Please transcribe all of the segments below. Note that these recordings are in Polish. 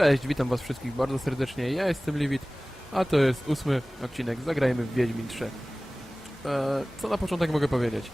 Cześć, witam was wszystkich bardzo serdecznie, ja jestem Liwit, a to jest ósmy odcinek Zagrajmy w Wiedźmin 3. E, co na początek mogę powiedzieć?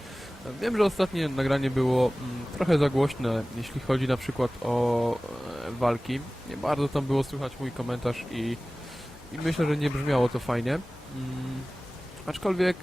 E, Wiem, że ostatnie nagranie było mm, trochę za głośne, jeśli chodzi na przykład o e, walki. Nie bardzo tam było słychać mój komentarz i, i myślę, że nie brzmiało to fajnie. Mm, aczkolwiek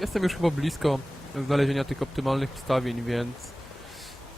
jestem już chyba blisko znalezienia tych optymalnych ustawień, więc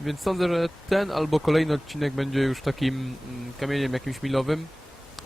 więc sądzę, że ten albo kolejny odcinek będzie już takim mm, kamieniem jakimś milowym,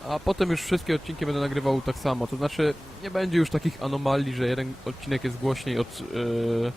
a potem już wszystkie odcinki będę nagrywał tak samo. To znaczy, nie będzie już takich anomalii, że jeden odcinek jest głośniej od, yy,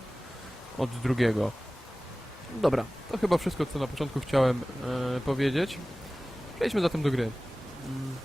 od drugiego. Dobra, to chyba wszystko, co na początku chciałem yy, powiedzieć. Przejdźmy zatem do gry. Mm,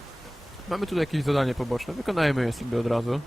Mamy tutaj jakieś zadanie poboczne, wykonajmy je sobie od razu.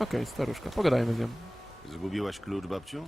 Okej, staruszka, pogadajmy z nią. Zgubiłaś klucz, babciu?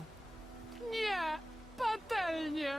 Nie, patelnie.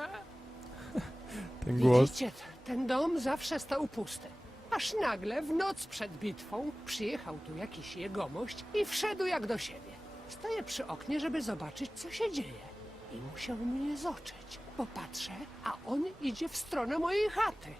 Ten głos. Widzicie, ten dom zawsze stał pusty. Aż nagle w noc przed bitwą przyjechał tu jakiś jegomość i wszedł jak do siebie. Stoję przy oknie, żeby zobaczyć, co się dzieje. I musiał mnie zoczyć, bo patrzę, a on idzie w stronę mojej chaty.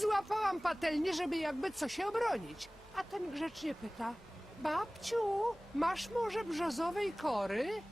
Złapałam patelnię, żeby jakby co się obronić. A ten grzecznie pyta: Babciu, masz może brzozowej kory,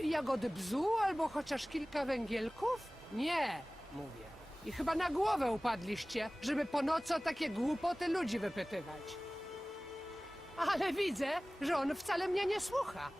y, jagody bzu albo chociaż kilka węgielków? Nie, mówię. I chyba na głowę upadliście, żeby po nocy o takie głupoty ludzi wypytywać. Ale widzę, że on wcale mnie nie słucha.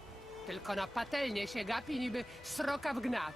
Tylko na patelnię się gapi niby sroka w gnat.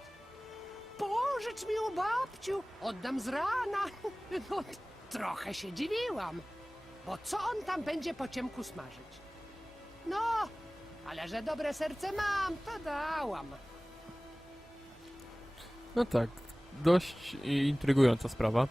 Pożycz mi u babciu, oddam z rana. No, trochę się dziwiłam, bo co on tam będzie po ciemku smażyć? No, ale że dobre serce mam, to dałam. No tak, dość intrygująca sprawa.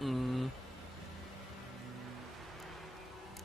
Mm,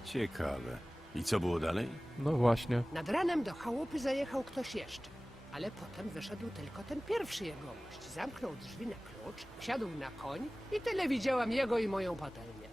Ciekawe. I co było dalej? no właśnie. Nad ranem do chałupy zajechał ktoś jeszcze. Ale potem wyszedł tylko ten pierwszy jegomość. Zamknął drzwi na klucz, wsiadł na koń i tyle widziałam jego i moją patelnię.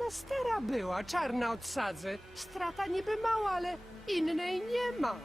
Ona stara była, czarna od sadzy. Strata niby mała, ale innej nie mam.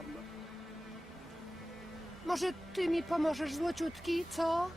Może ty mi pomożesz, złociutki, co?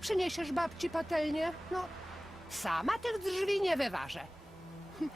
Przyniesiesz babci patelnię? No, sama tych drzwi nie wyważę.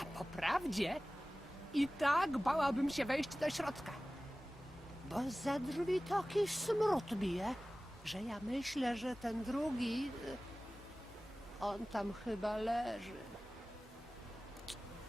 A po prawdzie, i tak bałabym się wejść do środka. Bo za drzwi taki smród bije, że ja myślę, że ten drugi. y, On tam chyba leży.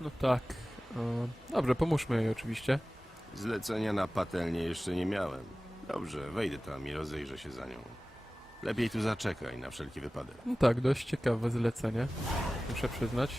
No tak. E, dobrze, pomóżmy jej oczywiście. Zlecenia na patelnię jeszcze nie miałem. Dobrze, wejdę tam i rozejrzę się za nią. Lepiej tu zaczekaj na wszelki wypadek. No tak, dość ciekawe zlecenie. Muszę przyznać.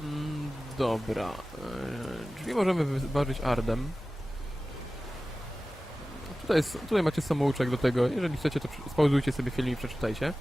Mm, dobra. E, drzwi możemy wyważyć ardem. Tutaj, jest, tutaj macie samouczek do tego. Jeżeli chcecie, to przy- spauzujcie sobie film i przeczytajcie.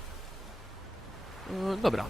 E, dobra.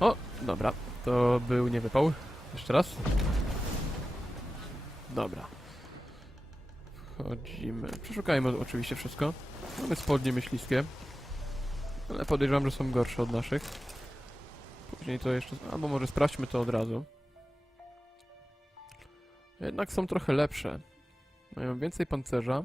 O, dobra. To był nie wypał. Jeszcze raz. Dobra. Wchodzimy. Przeszukajmy oczywiście wszystko. Mamy spodnie myśliskie. Ale podejrzewam, że są gorsze od naszych. Później to jeszcze... Albo może sprawdźmy to od razu. Jednak są trochę lepsze. Mają więcej pancerza.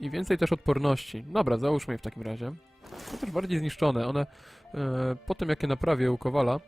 I więcej też odporności. Dobra, załóżmy je w takim razie. Są też bardziej zniszczone. One e, po tym jak je naprawię u Kowala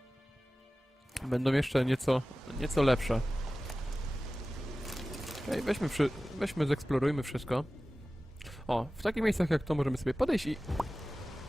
będą jeszcze nieco, nieco lepsze. Okej, weźmy, przy, weźmy, zeksplorujmy wszystko. O, w takich miejscach jak to możemy sobie podejść i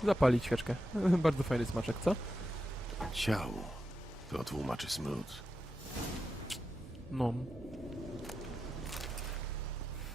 zapalić świeczkę. Bardzo fajny smaczek, co? Ciało. To tłumaczy smród. No.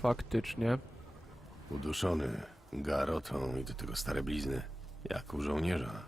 Faktycznie. Uduszony garotą i do tego stare blizny. Jak u żołnierza.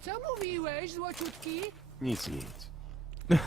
Co mówiłeś, złociutki? Nic, nic.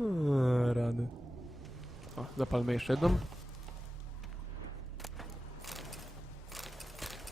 Eee, rady. O, zapalmy jeszcze jedną.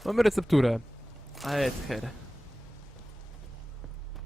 Mamy recepturę. Aether.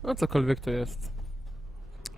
No cokolwiek to jest.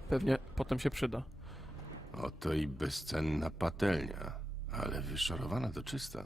Pewnie potem się przyda. Oto i bezcenna patelnia, ale wyszorowana do czysta.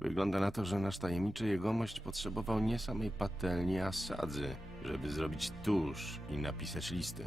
Wygląda na to, że nasz tajemniczy jegomość potrzebował nie samej patelni, a sadzy, żeby zrobić tusz i napisać listy.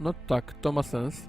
No tak, to ma sens.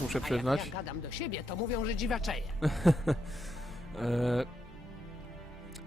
Muszę A jak przyznać. ja gadam do siebie, to mówią, że dziwaczeję. E,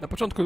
na początku.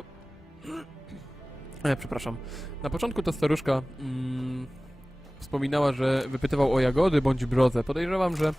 E, przepraszam. Na początku ta staruszka mm, wspominała, że wypytywał o jagody bądź brozę. Podejrzewam, że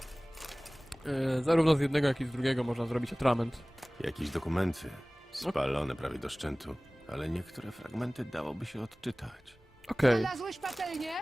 e, zarówno z jednego, jak i z drugiego można zrobić atrament. Jakieś dokumenty, spalone prawie do szczętu, ale niektóre fragmenty dałoby się odczytać. Okej, Znalazłeś patelnię?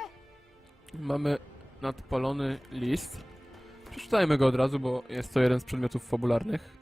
mamy nadpalony list. Przeczytajmy go od razu, bo jest to jeden z przedmiotów fabularnych.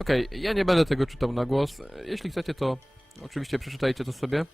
Okej, ja nie będę tego czytał na głos. Jeśli chcecie, to oczywiście przeczytajcie to sobie.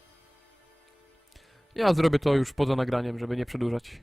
Ja zrobię to już poza nagraniem, żeby nie przedłużać.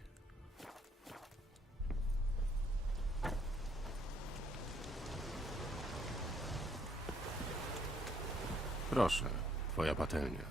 Proszę, twoja patelnia.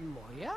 Moja?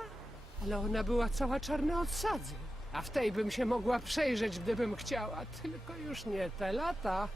Ale ona była cała czarna od sadzy. A w tej bym się mogła przejrzeć, gdybym chciała. Tylko już nie te lata.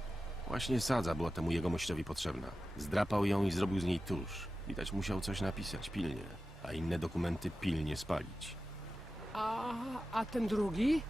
Właśnie sadza była temu jegomościowi potrzebna. Zdrapał ją i zrobił z niej tusz. Widać musiał coś napisać pilnie, a inne dokumenty pilnie spalić. A, a ten drugi?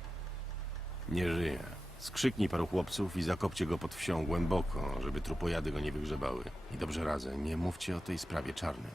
Nie żyje. Skrzyknij paru chłopców i zakopcie go pod wsią głęboko, żeby trupojady go nie wygrzebały. I dobrze radzę, nie mówcie o tej sprawie czarnym.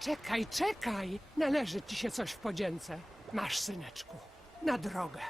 Czekaj, czekaj! Należy ci się coś w podzięce. Masz, syneczku. Na drogę.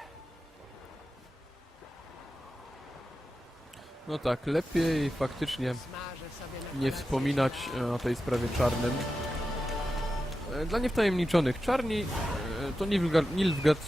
No tak, lepiej faktycznie Smażę sobie na nie kolację. wspominać e, o tej sprawie czarnym. E, Dla niewtajemniczonych, czarni e, to Nilfgaard, Nilfgaard,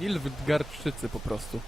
Nilfgaardczycy po prostu.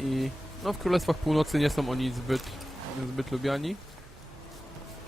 I no w Królestwach Północy nie są oni zbyt, zbyt lubiani.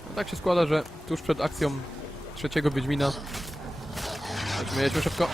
No, tak się składa, że tuż przed akcją trzeciego Wiedźmina Chodźmy, jedźmy szybko.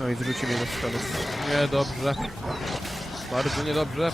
No i zrzuci mnie do strony. Niedobrze. Bardzo niedobrze.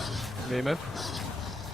Wiejmy.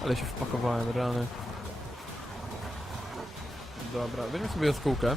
Ale się wpakowałem, rany. Dobra, weźmy sobie jaskółkę.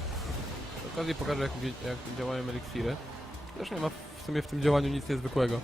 Okazji pokażę jak, jak działają eliksiry. Też nie ma w sumie w tym działaniu nic niezwykłego.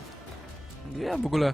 Ja w ogóle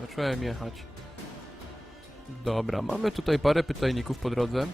zacząłem jechać. Dobra, mamy tutaj parę pytajników po drodze.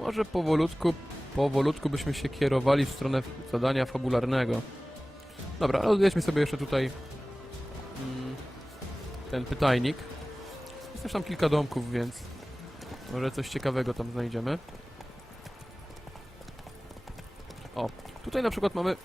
Może powolutku, powolutku byśmy się kierowali w stronę zadania fabularnego. Dobra, ale odjedźmy sobie jeszcze tutaj mm, ten pytajnik. Jest też tam kilka domków, więc może coś ciekawego tam znajdziemy. Tutaj na przykład mamy...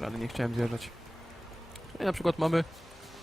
Ale nie chciałem zjeżdżać. Tutaj na przykład mamy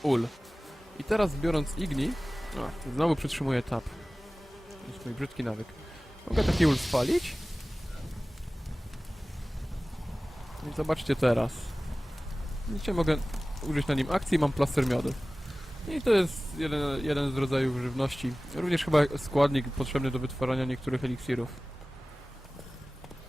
ul. I teraz biorąc igni... Znowu przytrzymuję. To jest mój brzydki nawyk. Mogę taki ul spalić. I zobaczcie teraz. Widzicie, mogę użyć na nim akcji mam plaster miodu. I to jest jeden, jeden z rodzajów żywności. Również chyba składnik potrzebny do wytwarzania niektórych eliksirów.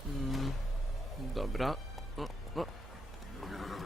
Mm, dobra. O, o.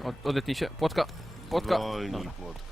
Od, odetnij się. Płotka. Płotka. Wolniej, Dobra. płotka.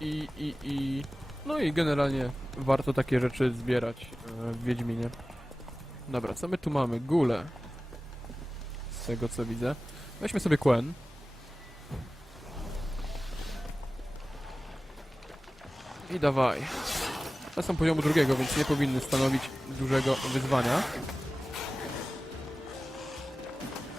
I, i, i... No i generalnie warto takie rzeczy zbierać e, w Wiedźminie. Dobra, co my tu mamy? Gule. Z tego co widzę. Weźmy sobie Quen. I dawaj. Te są poziomu drugiego, więc nie powinny stanowić dużego wyzwania.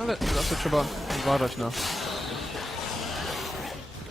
Ale zawsze trzeba uważać na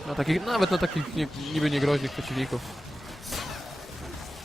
na takich, nawet na takich nie, niby niegroźnych przeciwników.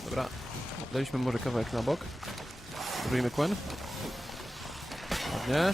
Dobra, daliśmy może kawałek na bok. Użyjmy Quen. Ładnie.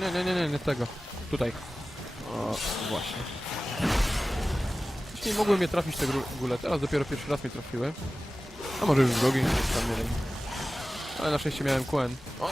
Nie, nie, nie, nie, nie tego. Tutaj. O, właśnie. Wcześniej mogły mnie trafić te gule, teraz dopiero pierwszy raz mnie trafiły. A może już drugi, tam nie wiem. Ale na szczęście miałem Quen. O!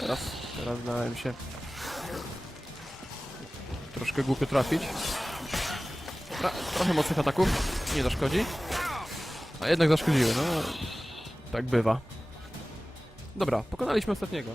Teraz, teraz dałem się troszkę głupio trafić. Tra trochę mocnych ataków, nie zaszkodzi. A jednak zaszkodziły, no. Tak bywa. Dobra, pokonaliśmy ostatniego.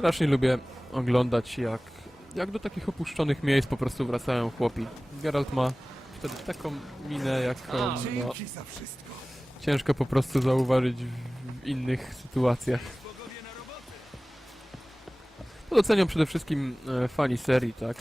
Strasznie lubię oglądać jak jak do takich opuszczonych miejsc po prostu wracają chłopi. Geralt ma wtedy taką minę, jaką no, ciężko po prostu zauważyć w, w innych sytuacjach. To doceniam przede wszystkim e, fani serii, tak?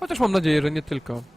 Chociaż mam nadzieję, że nie tylko.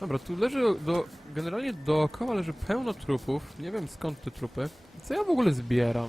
Dobra, tu leży do, generalnie dookoła leży pełno trupów. Nie wiem skąd te trupy. Co ja w ogóle zbieram?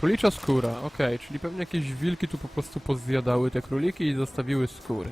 Królicza skóra, okej, czyli pewnie jakieś wilki tu po prostu pozjadały te króliki i zostawiły skóry.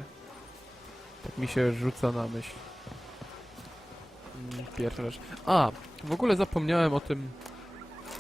Tak mi się rzuca na myśl. Mm, Pierwsza rzecz. A, w ogóle zapomniałem o tym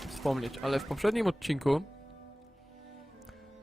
wspomnieć, ale w poprzednim odcinku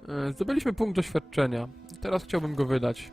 e, zdobyliśmy punkt doświadczenia. Teraz chciałbym go wydać.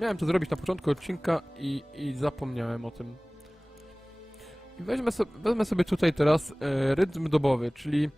Miałem to zrobić na początku odcinka i, i zapomniałem o tym. I weźmę, so, wezmę sobie tutaj teraz e, rytm dobowy, czyli e,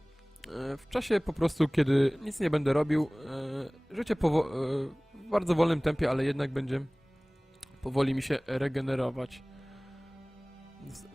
w czasie po prostu, kiedy nic nie będę robił, e, życie powo- e, w bardzo wolnym tempie, ale jednak będzie powoli mi się regenerować.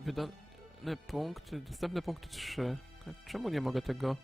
Wydane punkty, dostępne punkty 3. Czemu nie mogę tego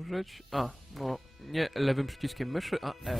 użyć? A, bo nie lewym przyciskiem myszy, a E.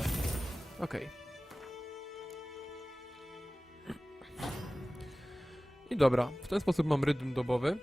Okej. I dobra, w ten sposób mam rytm dobowy.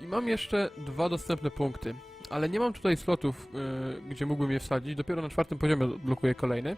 I mam jeszcze dwa dostępne punkty, ale nie mam tutaj slotów, yy, gdzie mógłbym je wsadzić. Dopiero na czwartym poziomie blokuję kolejny.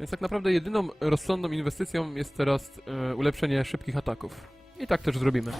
Więc tak naprawdę jedyną rozsądną inwestycją jest teraz yy, ulepszenie szybkich ataków. I tak też zrobimy.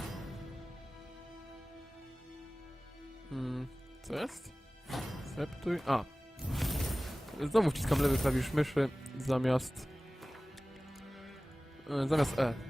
Mm, co jest? Septuj. A. Znowu wciskam lewy klawisz myszy zamiast. yy, zamiast E.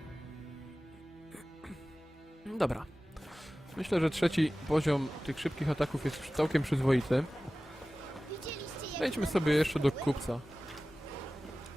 Myślę, że trzeci poziom tych szybkich ataków jest już całkiem przyzwoity. Wejdźmy sobie jeszcze do kupca.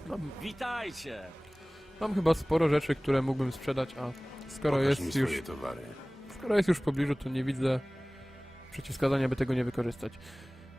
Mam, Witajcie! mam chyba sporo rzeczy, które mógłbym sprzedać, a skoro Pokaż jest już towary. skoro jest już w pobliżu, to nie widzę przeciwwskazania, by tego nie wykorzystać.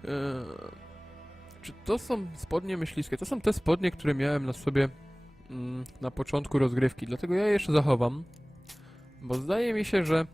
Eee, czy to są spodnie myśliwskie? To są te spodnie, które miałem na sobie mm, na początku rozgrywki, dlatego ja je jeszcze zachowam, bo zdaje mi się, że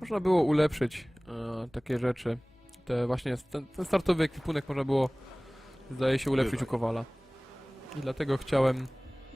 można było ulepszyć e, takie rzeczy. Te właśnie, ten, ten startowy ekwipunek można było, zdaje się, ulepszyć u. Kowala. I dlatego chciałem,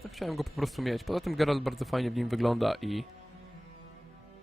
no, chciałem go po prostu mieć. Poza tym Geralt bardzo fajnie w nim wygląda i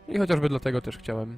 i chociażby dlatego też chciałem,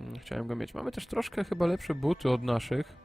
mm, chciałem go mieć. Mamy też troszkę chyba lepsze buty od naszych.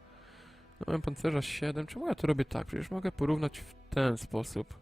Mamy pancerza 7. Czemu ja to robię tak? Przecież mogę porównać w ten sposób.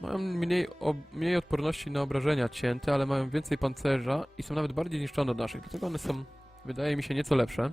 Mają mniej, ob, mniej odporności na obrażenia cięte, ale mają więcej pancerza i są nawet bardziej niszczone od naszych. Dlatego one są, wydaje mi się, nieco lepsze.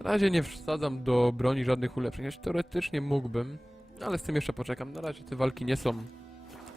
Na razie nie wsadzam do broni żadnych ulepszeń, choć teoretycznie mógłbym, ale z tym jeszcze poczekam. Na razie te walki nie są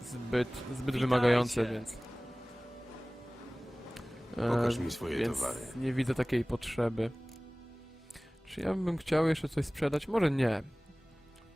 zbyt, zbyt wymagające, więc... E, Pokaż mi swoje więc towary. nie widzę takiej potrzeby. Czy ja bym chciał jeszcze coś sprzedać? Może nie.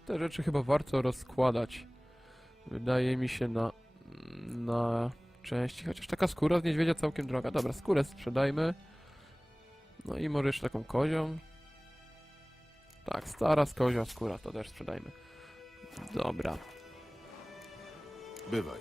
Te rzeczy chyba warto rozkładać. Wydaje mi się na, na części, chociaż taka skóra z niedźwiedzia całkiem droga. Dobra, skórę sprzedajmy. No i może jeszcze taką kozią. Tak, stara z kozia skóra, to też sprzedajmy. Dobra. Bywaj.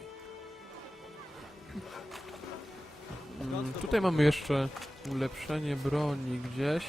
Mm, tutaj mamy jeszcze ulepszenie broni gdzieś.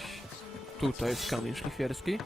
Tutaj jest kamień szlifierski.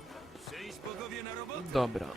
Dobra.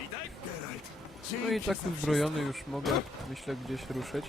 No i tak uzbrojony już mogę, myślę, gdzieś ruszyć.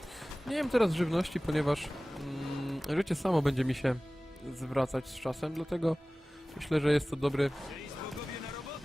Nie wiem teraz żywności, ponieważ mm, życie samo będzie mi się zwracać z czasem, dlatego myślę, że jest to dobry,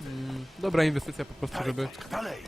mm, dobra inwestycja po prostu, żeby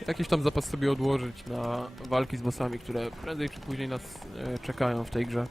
jakiś tam zapas sobie odłożyć na walki z bossami, które prędzej czy później nas e, czekają w tej grze.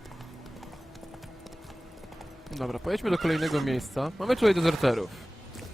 Dobra, pojedźmy do kolejnego miejsca. Mamy tutaj dezerterów.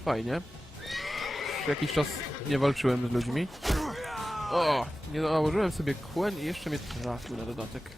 Fajnie. Jakiś czas nie walczyłem z ludźmi. O! Nie nałożyłem sobie kłen i jeszcze mnie trafił na dodatek.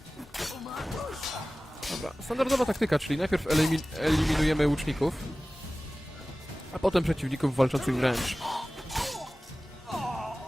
Dobra, standardowa taktyka, czyli najpierw elimin eliminujemy łuczników, a potem przeciwników walczących wręcz.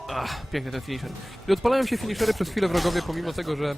Ach, piękny ten finisher. Gdy odpalają się finishery przez chwilę wrogowie, pomimo tego, że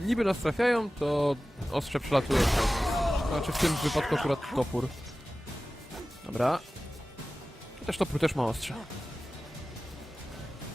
niby nas trafiają, to ostrze przelatuje. Znaczy w tym wypadku akurat topór. Dobra. Też topór też ma ostrze.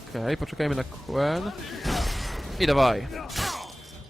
Okej, poczekajmy na Quen. I dawaj.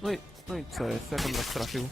No i No i co jest? Jak on nas trafił?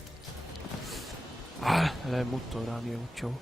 Ale mu to ramię uciął.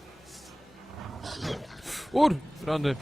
Ur! Rany.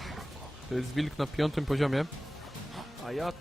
To jest wilk na piątym poziomie. A ja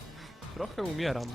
trochę umieram.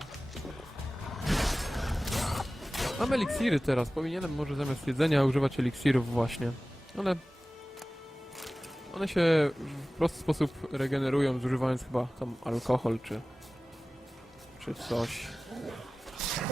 Mam eliksiry teraz. Powinienem może zamiast jedzenia używać eliksirów właśnie. Ale... One się w prosty sposób regenerują, zużywając chyba tam alkohol, czy... czy coś.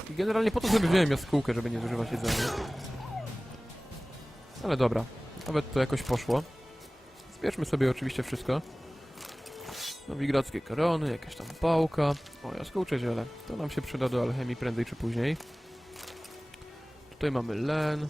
I generalnie po to sobie wziąłem jaskółkę, żeby nie zużywać jedzenia. Ale dobra, nawet to jakoś poszło. Zbierzmy sobie oczywiście wszystko. Nowigradzkie korony, jakaś tam pałka. O, jaskółcze ziele. To nam się przyda do alchemii prędzej czy później. Tutaj mamy len.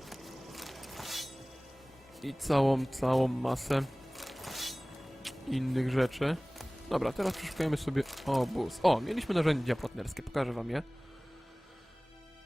I całą, całą masę innych rzeczy. Dobra, teraz przeszukajmy sobie obóz. O, mieliśmy narzędzia płatnerskie, pokażę wam je.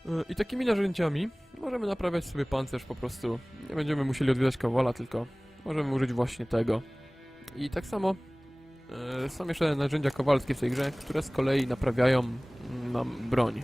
Yy, I takimi narzędziami możemy naprawiać sobie pancerz po prostu. Nie będziemy musieli odwiedzać kowala, tylko możemy użyć właśnie tego. I tak samo yy, są jeszcze narzędzia kowalskie w tej grze, które z kolei naprawiają mm, nam broń.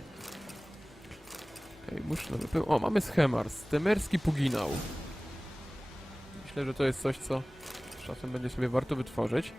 Okej, muszę nowy pył. O, mamy schemar. Stemerski puginał. Myślę, że to jest coś, co czasem będzie sobie warto wytworzyć.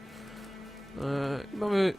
I mamy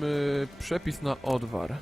my, przepis na odwar.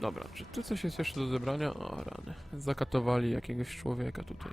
Dobra, czy tu coś jest jeszcze do zebrania? O, rany. Zakatowali jakiegoś człowieka tutaj.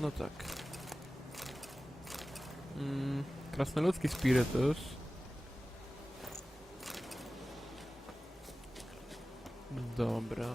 No tak. Mm, krasnoludzki spirytus. Dobra.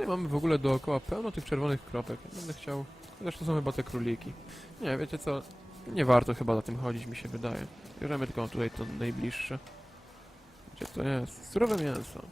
Tutaj mamy w ogóle dookoła pełno tych czerwonych kropek. Ja będę chciał... Chociaż to są chyba te króliki. Nie, wiecie co? Nie warto chyba za tym chodzić, mi się wydaje. Bierzemy tylko tutaj to najbliższe. Gdzie to jest? Surowe mięso.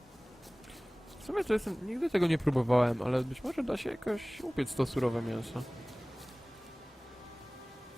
W sumie to jestem... Nigdy tego nie próbowałem, ale być może da się jakoś upiec to surowe mięso.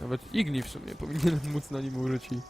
Nawet igni w sumie powinienem móc na nim użyć i,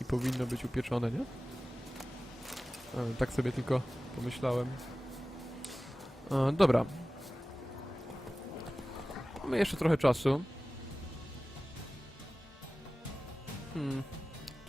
i powinno być upieczone, nie? E, tak sobie tylko pomyślałem. E, dobra. Mamy jeszcze trochę czasu. Hmm.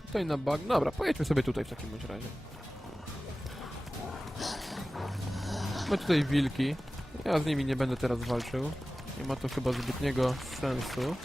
Tutaj na bag... Dobra, pojedźmy sobie tutaj w takim bądź razie. Mamy tutaj wilki. Ja z nimi nie będę teraz walczył. Nie ma to chyba zbytniego sensu.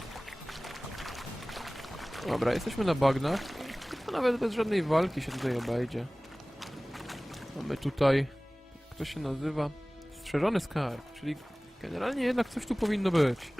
Dobra, jesteśmy na bagnach. A nawet bez żadnej walki się tutaj obejdzie. Mamy tutaj... Jak to się nazywa? Strzeżony skarb, czyli generalnie jednak coś tu powinno być.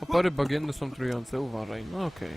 Opary bagienne są trujące, uważaj. No okej.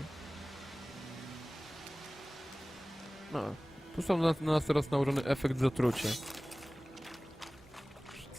No, tu są na, na nas teraz nałożony efekt zatrucia.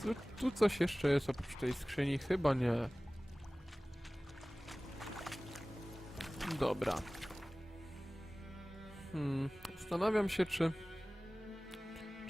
Czy tu coś jeszcze jest oprócz tej skrzyni? Chyba nie. Dobra. Hmm, zastanawiam się, czy...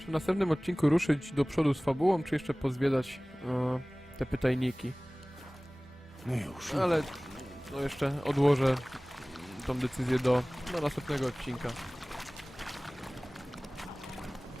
Czy w następnym odcinku ruszyć do przodu z fabułą, czy jeszcze pozwiedzać e, te pytajniki. No już. Ale no jeszcze odłożę tą decyzję do, do następnego odcinka.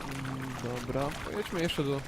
Mm, Dobra, pojedźmy jeszcze do...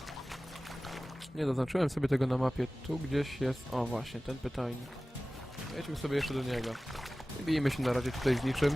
Nie zaznaczyłem sobie tego na mapie. Tu gdzieś jest... O właśnie, ten pytajnik. Pojedźmy sobie jeszcze do niego. Nie bijmy się na razie tutaj z niczym.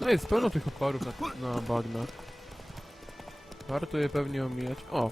No jest pełno tych oparów na, na bagnach. Warto je pewnie omijać. O!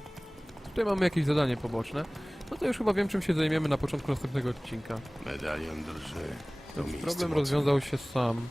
Tutaj mamy jakieś zadanie poboczne. No to już chyba wiem czym się zajmiemy na początku następnego odcinka. Medalion drży. To miejsce problem mocy. rozwiązał się sam.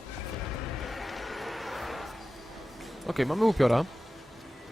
Okej, mamy upiora.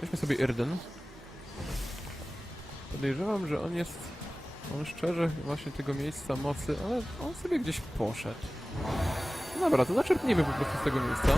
Weźmy sobie Irden. Podejrzewam, że on jest... On szczerze właśnie tego miejsca mocy, ale on sobie gdzieś poszedł. No Dobra, to zaczerpnijmy po prostu z tego miejsca.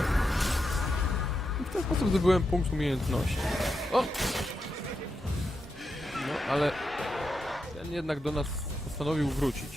I w ten sposób zdobyłem punkt umiejętności. O! No, ale... Ten jednak do nas postanowił wrócić.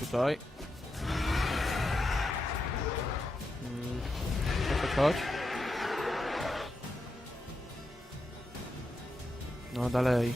Tutaj. Mm, chodź, chodź. No dalej.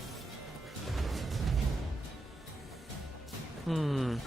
Hmm.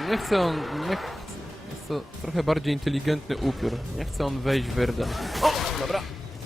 No nie chce on, nie chce, jest to trochę bardziej inteligentny upiór. Nie chce on wejść w Irden. O, dobra.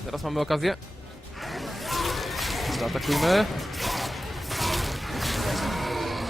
Teraz mamy okazję. Zaatakujmy.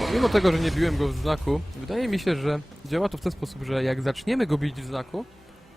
Pomimo tego, że nie biłem go w znaku, wydaje mi się, że działa to w ten sposób, że jak zaczniemy go bić w znaku,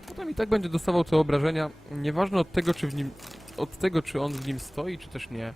potem i tak będzie dostawał te obrażenia, nieważne od tego, czy w nim, od tego, czy on w nim stoi, czy też nie.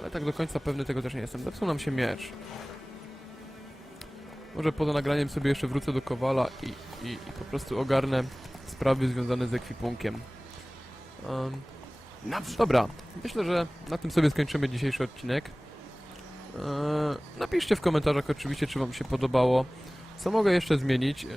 Ale tak do końca pewny tego też nie jestem. Zepsuł nam się miecz. Może poza nagraniem sobie jeszcze wrócę do Kowala i, i, i po prostu ogarnę sprawy związane z ekwipunkiem. Um. Dobra, myślę, że na tym sobie skończymy dzisiejszy odcinek. Eee, napiszcie w komentarzach oczywiście, czy wam się podobało. Co mogę jeszcze zmienić? Eee,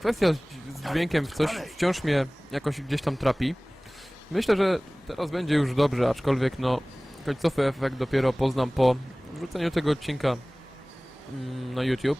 kwestia z, z dźwiękiem w coś wciąż mnie jakoś gdzieś tam trapi. Myślę, że teraz będzie już dobrze, aczkolwiek no końcowy efekt dopiero poznam po wrzuceniu tego odcinka na YouTube.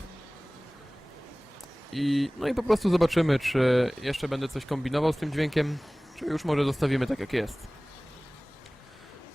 I no i po prostu zobaczymy, czy jeszcze będę coś kombinował z tym dźwiękiem, czy już może zostawimy tak jak jest.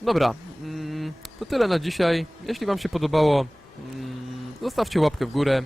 Dobra, mm, to tyle na dzisiaj. Jeśli Wam się podobało, mm, zostawcie łapkę w górę.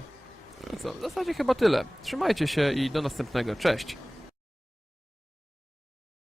I co, w zasadzie chyba tyle. Trzymajcie się i do następnego. Cześć!